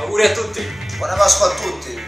Auguri a tutti. Buona Pasqua a tutti.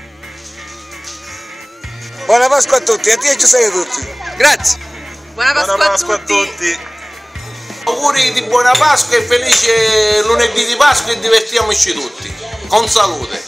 Buona Pasqua a tutti, a te e Giuseppe a tutti. Grazie. Buona Pasqua, Buona Pasqua a tutti. Auguri di buona Pasqua e felice lunedì di Pasqua e divertiamoci tutti. Con salute.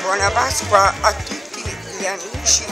Buona Pasqua a tutti gli amici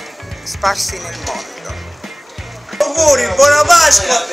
sparsi nel mondo. Auguri, buona Pasqua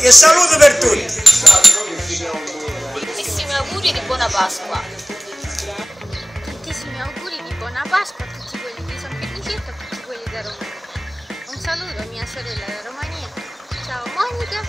e saluto per tutti. Auguri di buona Pasqua. Tantissimi auguri di buona Pasqua a tutti quelli di San Pernicetto e a tutti quelli da Roma. Un saluto a mia sorella da Romania. Ciao Monica.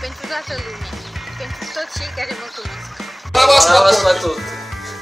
Pentru toată lumea. Pentru toți cei care mă cunosc. Buona Pasqua a tutti.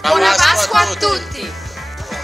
Buona Pasqua a tutti.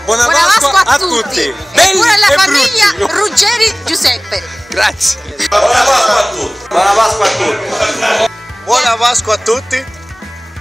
Buona, Buona Pasqua a tutti. E Belli pure alla e famiglia brutti. Ruggeri Giuseppe. Grazie. Buona Pasqua a tutti. Buona Pasqua a tutti. Buona Pasqua a tutti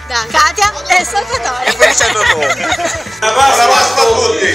Da Katia e Salvatore. e felice anno nuovo. Buona Pasqua a tutti.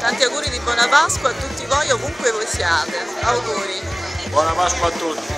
Tanti auguri di buona Pasqua a tutti voi ovunque voi siate. Auguri. Buona Pasqua a tutti.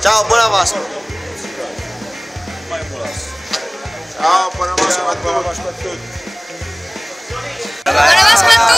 Ciao, buona Pasqua. Ciao, buona Pasqua a tutti. Buona Pasqua a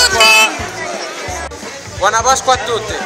tutti. Buona Pasqua a tutti.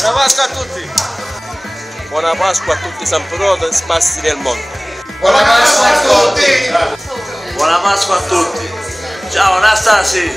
Buona Pasqua a tutti. Buona Pasqua a tutti San Proto sparsi nel mondo. Buona Pasqua a tutti. Buona Pasqua a tutti. Ciao Anastasi.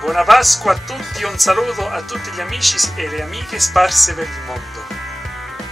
Buona Pasqua a tutti e un saluto a tutti gli amici e le amiche sparse per il mondo.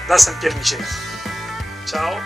Da San Pierniceto. Ciao.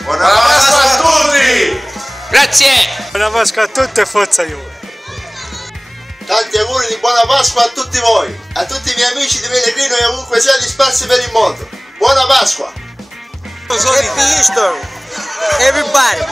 Buona Pasqua a tutti. Grazie. Buona Pasqua a tutti e forza Juve. Tanti auguri di buona Pasqua a tutti voi, a tutti i miei amici di Pellegrino e ovunque siate sparsi per il mondo. Buona Pasqua! Happy Easter. Everybody.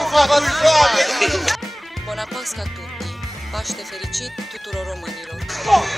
Buona Pasqua a tutti. Paște fericit tuturor românilor.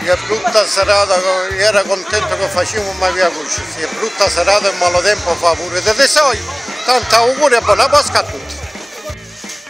E brutta serata, era contento che facevamo ma via così. E brutta serata e maltempo fa pure delle soglie. Tanti auguri e buona Pasqua a tutti.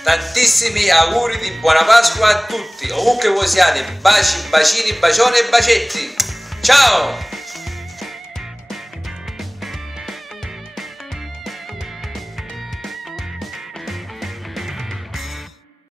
Tantissimi auguri di buona Pasqua a tutti, ovunque voi siate. Baci, bacini, bacioni e bacetti. Ciao!